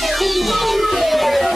Yeah.